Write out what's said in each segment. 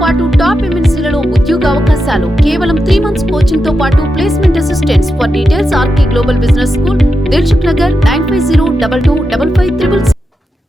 పాటు టాప్ ఎంఎన్సీలలో ఉద్యోగ అవకాశాలు కేవలం త్రీ మంత్స్ కోచింగ్తో పాటు placement assistants for details RK global business school Dilsukhnagar nine five zero double two double five triple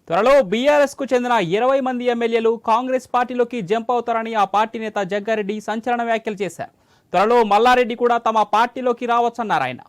త్వరలో బీఆర్ఎస్కు చెందిన ఇరవై మంది ఎమ్మెల్యేలు కాంగ్రెస్ పార్టీలోకి జంప్ అవుతారని ఆ పార్టీ నేత జగ్గారెడ్డి సంచలన వ్యాఖ్యలు చేశారు. త్వరలో మల్లారెడ్డి కూడా తమ పార్టీలోకి రావచ్చన్నారు ఆయన.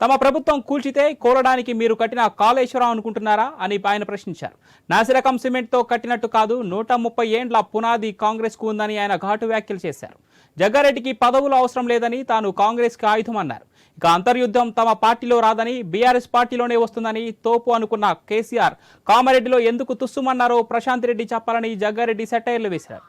తమ ప్రభుత్వం కూల్చితే కోరడానికి మీరు కట్టిన కాళేశ్వరం అనుకుంటున్నారా అని ఆయన ప్రశ్నించారు. నాసిరకం సిమెంట్తో కట్టినట్టు కాదు నూట ముప్పై ఏండ్ల పునాది కాంగ్రెస్కు ఉందని ఆయన ఘాటు వ్యాఖ్యలు చేశారు. జగ్గారెడ్డికి పదవులు అవసరం లేదని తాను కాంగ్రెస్కి ఆయుధం అన్నారు ఇక అంతర్యుద్ధం తమ పార్టీలో రాదని బీఆర్ఎస్ పార్టీలోనే వస్తుందని తోపు అనుకున్న కేసీఆర్ కామారెడ్డిలో ఎందుకు తుస్సుమన్నారో ప్రశాంత్ రెడ్డి చెప్పాలని జగ్గారెడ్డి సెటైర్లు వేశారు.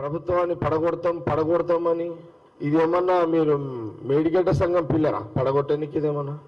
ప్రభుత్వాన్ని పడగొడతాం పడగొడతామని ఇది ఏమన్నా మీరు మేడిగడ్డ సంఘం పిల్లరా? పడగొట్టడానికి ఇదేమన్నా?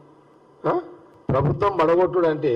ప్రభుత్వం పడగొట్టుడు అంటే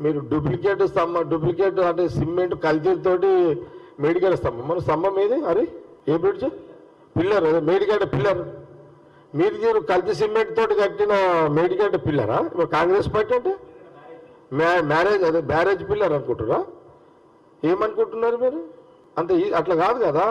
మీరు డూప్లికేట్ స్తంభం డూప్లికేట్ అంటే సిమెంట్ కల్తీలతోటి మేడిగడ్డ స్తంభం. మన స్తంభం ఏది? అరే ఏ బ్రిడ్జ్? పిల్లర్ అదే మేడిగడ్డ పిల్లర్. మీరు మీరు కల్తీ సిమెంట్ తోటి కట్టిన మేడిగడ్డ పిల్లరా? కాంగ్రెస్ పార్టీ అంటే? మ్యా- మ్యారేజ్ అదే మ్యారేజ్ పిల్లర్ అనుకుంటురా ఏమనుకుంటున్నారు మీరు? అంత అట్లా కాదు కదా.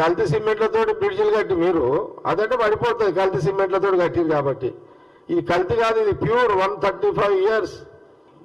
కల్తీ సిమెంట్లతో బ్రిడ్జిలు కట్టి మీరు అదంటే పడిపోతుంది కల్తీ సిమెంట్లతో కట్టింది కాబట్టి. ఇది కల్తీ కాదు ఇది pure one thirty five years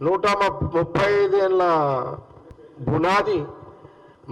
నూట ముప్పై ఐదు ఏళ్ళ బునాది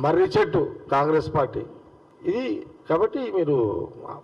మర్రి చెట్టు కాంగ్రెస్ పార్టీ. ఇది కాబట్టి మీరు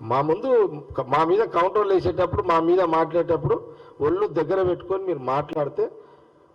మా ముందు మా మీద కౌంటర్లు వేసేటప్పుడు మా మీద మాట్లాడేటప్పుడు ఒళ్ళు దగ్గర పెట్టుకొని మీరు మాట్లాడితే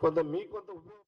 కొంత మీకు కొంత ఉపయోగం